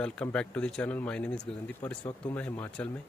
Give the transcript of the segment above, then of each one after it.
Welcome back to the channel. My name is Gagandeep और इस वक्त हूँ मैं हिमाचल में।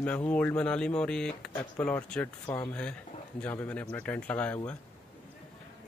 मैं हूँ ओल्ड मनाली में और ये एक एप्पल ऑर्चर्ड फार्म है, जहाँ पे मैंने अपना टेंट लगाया हुआ है।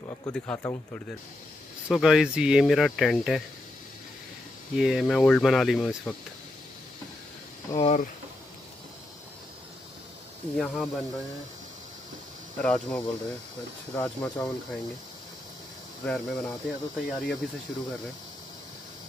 तो आपको दिखाता हूँ थोड़ी देर। सो so गाइज़ ये मेरा टेंट है। ये मैं ओल्ड मनाली में हूँ इस वक्त। और यहाँ बन रहे हैं, राजमा बोल रहे हैं। राजमा चावल खाएँगे। घर में बनाते हैं। तो तैयारी अभी से शुरू कर रहे हैं।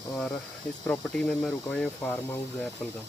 और इस प्रॉपर्टी में मैं रुका हुआ फार्म हाउस है एप्पल का।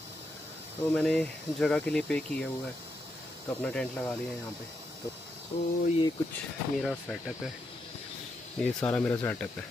तो मैंने जगह के लिए पे किया हुआ है। तो अपना टेंट लगा लिया है यहाँ पे। तो, तो ये कुछ मेरा सेटअप है। ये सारा मेरा सेटअप है।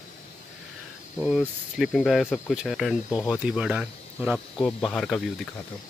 और स्लीपिंग बैग सब कुछ है। टेंट बहुत ही बड़ा है और आपको बाहर का व्यू दिखाता हूँ।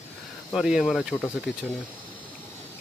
और ये हमारा छोटा सा किचन है।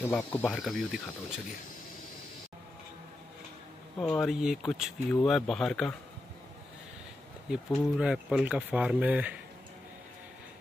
अब आपको बाहर का व्यू दिखाता हूँ चलिए। और ये कुछ व्यू है बाहर का। ये पूरा एप्पल का फार्म है।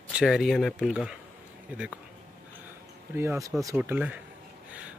चेरियन एप्पल का। ये देखो। और ये आसपास होटल है।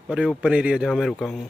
और ये ओपन एरिया जहाँ मैं रुका हूँ।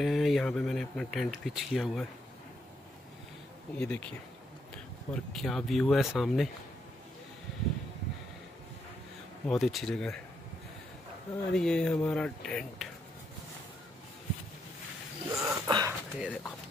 यहाँ पे मैंने अपना टेंट पिच किया हुआ है। ये देखिए। और क्या व्यू है सामने। बहुत अच्छी जगह है। और ये हमारा टेंट। ये देखो।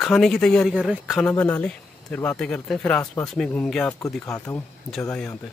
खाने की तैयारी कर रहे हैं, खाना बना ले, फिर बातें करते हैं, फिर आसपास में घूम के आपको दिखाता हूँ जगह यहाँ पे।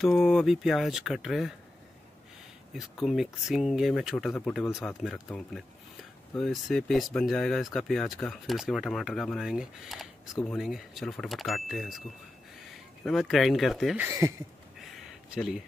तो अभी प्याज कट रहे हैं, इसको मिक्सिंग ये मैं छोटा सा पोर्टेबल साथ में रखता हूँ अपने। तो इससे पेस्ट बन जाएगा इसका प्याज का, फिर उसके बाद टमाटर का बनाएँगे, इसको भूनेंगे। चलो फटाफट काटते हैं इसको। मैं ग्राइंड करते हैं। चलिए।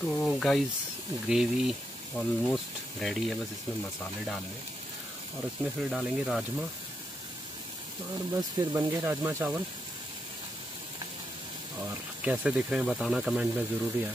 तो गाइस ग्रेवी ऑलमोस्ट रेडी है, बस इसमें मसाले डालने। और इसमें फिर डालेंगे राजमा। और बस फिर बन गए राजमा चावल। और कैसे दिख रहे हैं बताना कमेंट में ज़रूरी है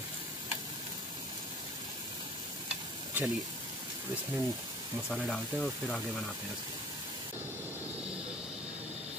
चलिए, इसमें मसाले डालते हैं और फिर आगे बनाते हैं इसको।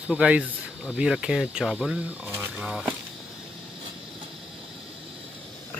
सो गाइज़ अभी रखे हैं चावल और,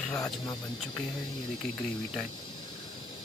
राजमा बन चुके हैं। ये देखिए ग्रेवी टाइप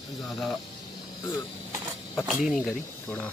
ज़्यादा, पतली नहीं करी, थोड़ा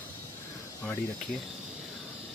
आड़ी रखिए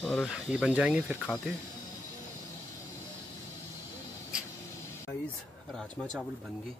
और ये बन जाएँगे फिर खाते। गाइस राजमा चावल बन गए।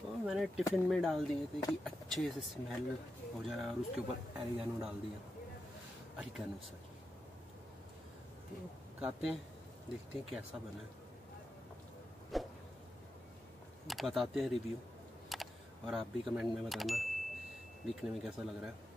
तो मैंने टिफ़िन में डाल दिए थे कि अच्छे से स्मेल हो जाए और उसके ऊपर एरिगानो डाल दिया। अरिगानो सर तो खाते हैं, देखते हैं कैसा बना बताते हैं रिव्यू और आप भी कमेंट में बताना, दिखने में कैसा लग रहा है।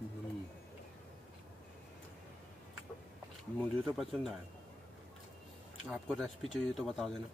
हम्म। मुझे तो पसंद आया। आपको रेसिपी चाहिए तो बता देना।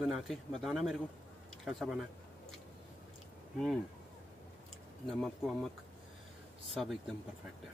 बना के, बताना मेरे को, कैसा बना है। हम्म। नमक को वमक सब एकदम परफेक्ट है।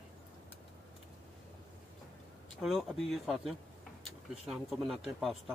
चलो, अभी ये खाते हैं। फिर शाम को बनाते हैं पास्ता।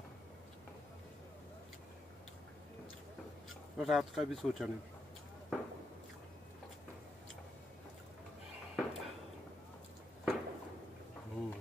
रात का भी सोचा नहीं। हम्म।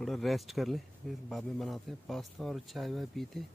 थोड़ा रेस्ट कर ले, फिर बाद में बनाते हैं पास्ता और चाय वाय पीते।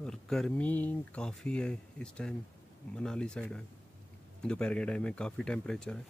और गर्मी काफ़ी है इस टाइम मनाली साइड में। दोपहर के टाइम में काफ़ी टेम्परेचर है।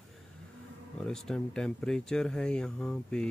और इस टाइम टेम्परेचर है यहाँ पे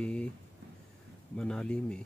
मनाली में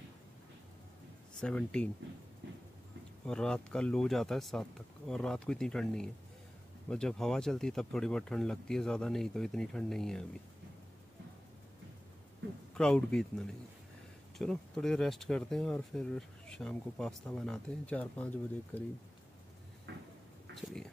सेवनटीन और रात का लो जाता है सात तक। और रात को इतनी ठंड नहीं है। बस जब हवा चलती है तब थोड़ी बहुत ठंड लगती है, ज़्यादा नहीं तो इतनी ठंड नहीं है अभी। क्राउड भी इतना नहीं चलो, थोड़ी देर रेस्ट करते हैं और फिर शाम को पास्ता बनाते हैं चार पाँच बजे करीब। चलिए।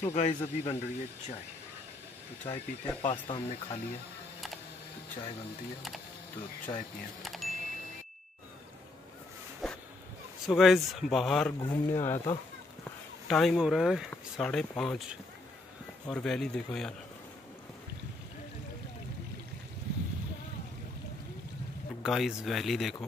सो गाइस अभी बन रही है चाय। तो चाय पीते हैं, पास्ता हमने खा लिया। तो चाय बनती है तो चाय पिए। सो गाइस बाहर घूमने आया था। टाइम हो रहा है साढ़े पाँच। और वैली देखो यार। गाइस वैली देखो।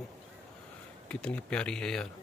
कितनी प्यारी है यार।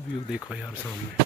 व्यू देखो यार सामने।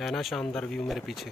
है ना शानदार व्यू मेरे पीछे।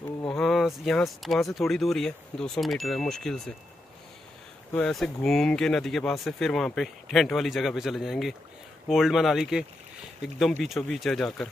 तो वहाँ यहाँ वहाँ से थोड़ी दूर ही है 200 मीटर है मुश्किल से। तो ऐसे घूम के नदी के पास से फिर वहाँ पे टेंट वाली जगह पे चले जाएँगे। ओल्ड मनाली के एकदम बीचों बीच है जाकर।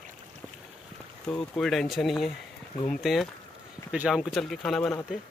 तो कोई टेंशन नहीं है, घूमते हैं। फिर शाम को चल के खाना बनाते हैं।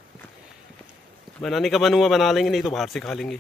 बनाने का मन हुआ बना लेंगे, नहीं तो बाहर से खा लेंगे।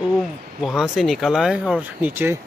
वो वहाँ से निकल आए और नीचे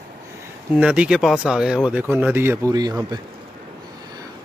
नदी के पास आ गए हैं। वो देखो, नदी है पूरी यहाँ पे।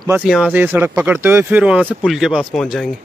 बस यहाँ से ये सड़क पकड़ते हुए फिर वहाँ से पुल के पास पहुँच जाएँगे,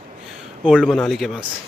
ओल्ड मनाली के पास।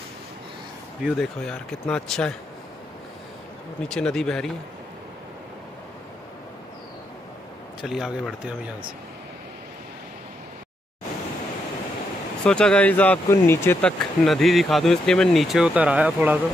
व्यू देखो यार, कितना अच्छा है। नीचे नदी बह रही है। चलिए आगे बढ़ते हैं हम यहाँ से। सोचा गाइज़ आपको नीचे तक नदी दिखा दूँ, इसलिए मैं नीचे उतर आया थोड़ा सा।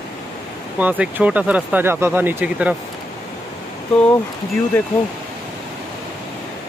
वहाँ से एक छोटा सा रास्ता जाता था नीचे की तरफ़। तो व्यू देखो।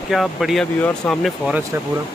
क्या बढ़िया व्यू है और सामने फॉरेस्ट है पूरा।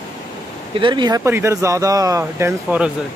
इधर भी है, पर इधर ज़्यादा डेंस फॉरेस्ट है।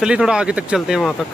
चलिए थोड़ा आगे तक चलते हैं वहाँ तक।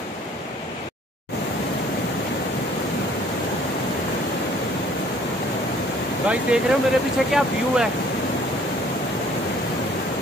भाई देख रहे हो मेरे पीछे क्या व्यू है?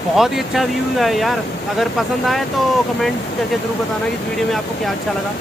बहुत ही अच्छा व्यू है यार। अगर पसंद आए तो कमेंट करके ज़रूर बताना कि इस वीडियो में आपको क्या अच्छा लगा।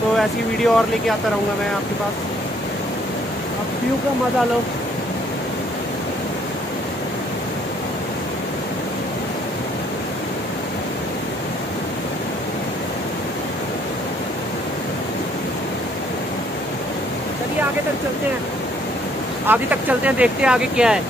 तो ऐसी वीडियो और लेके आता रहूँगा मैं आपके पास। अब व्यू का मज़ा लो? चलिए आगे तक चलते हैं। आगे तक चलते हैं, देखते हैं आगे क्या है।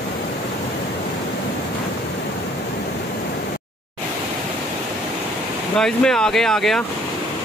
गाइस में आगे आ गया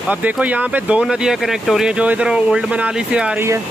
अब देखो, यहाँ पे दो नदियाँ कनेक्ट हो रही हैं, जो इधर ओल्ड मनाली से आ रही है।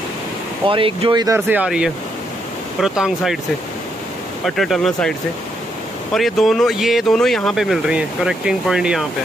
और एक जो इधर से आ रही है, रोहतांग साइड से, अटल टनल साइड से। और ये दोनों ये दोनों यहाँ पे मिल रही हैं कनेक्टिंग पॉइंट यहाँ पे।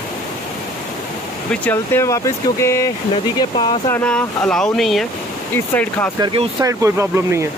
अभी चलते हैं वापस क्योंकि नदी के पास आना अलाउ नहीं है। इस साइड खास करके, उस साइड कोई प्रॉब्लम नहीं है।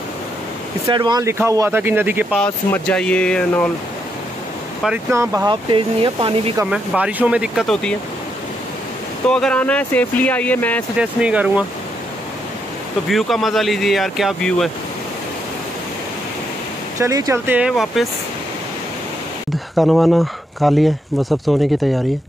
इस साइड वहाँ लिखा हुआ था कि नदी के पास मत जाइए एंड ऑल पर इतना बहाव तेज़ नहीं है, पानी भी कम है। बारिशों में दिक्कत होती है। तो अगर आना है सेफली आइए, मैं सजेस्ट नहीं करूँगा। तो व्यू का मज़ा लीजिए यार, क्या व्यू है। चलिए चलते हैं वापस। खाना वाना खा लिया बस अब सोने की तैयारी है।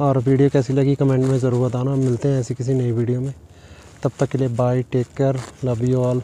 और वीडियो कैसी लगी कमेंट में ज़रूर बताना। मिलते हैं ऐसी किसी नई वीडियो में। तब तक के लिए bye take care love you all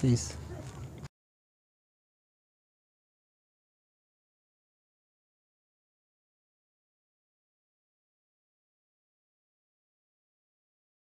please